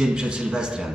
Dzień przed Sylwestrem.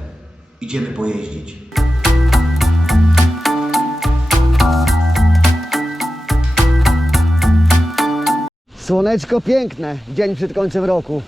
Idziemy pojeździć. Słoneczko piękne, dzień przed końcem roku.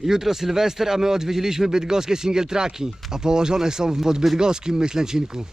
Jutro Sylwester, a my odwiedziliśmy bydgoskie single traki, a położone są w pod bydgoskim Myślęcinku.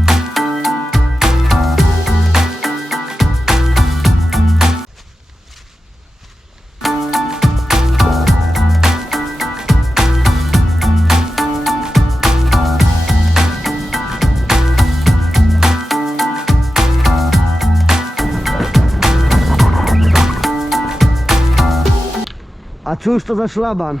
A cóż to za szlaban?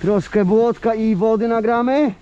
Troszkę błotka i wody nagramy.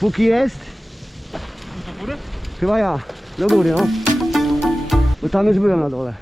Póki jest. Chyba ja. Do góry, no. Bo tam już byłem na dole.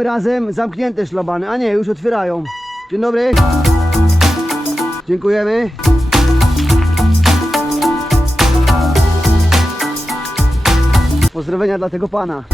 Tym razem zamknięte szlabany, a nie, już otwierają. Dzień dobry. Dziękujemy. Pozdrowienia dla tego pana.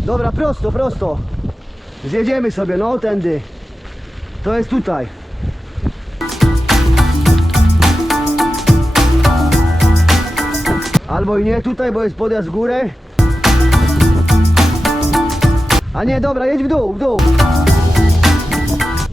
Dobra, prosto, prosto. Zjedziemy sobie, no tędy. To jest tutaj. Albo i nie tutaj, bo jest podjazd w górę. A nie, dobra, jedź w dół, w dół.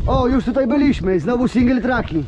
O, już tutaj byliśmy, znowu single traki.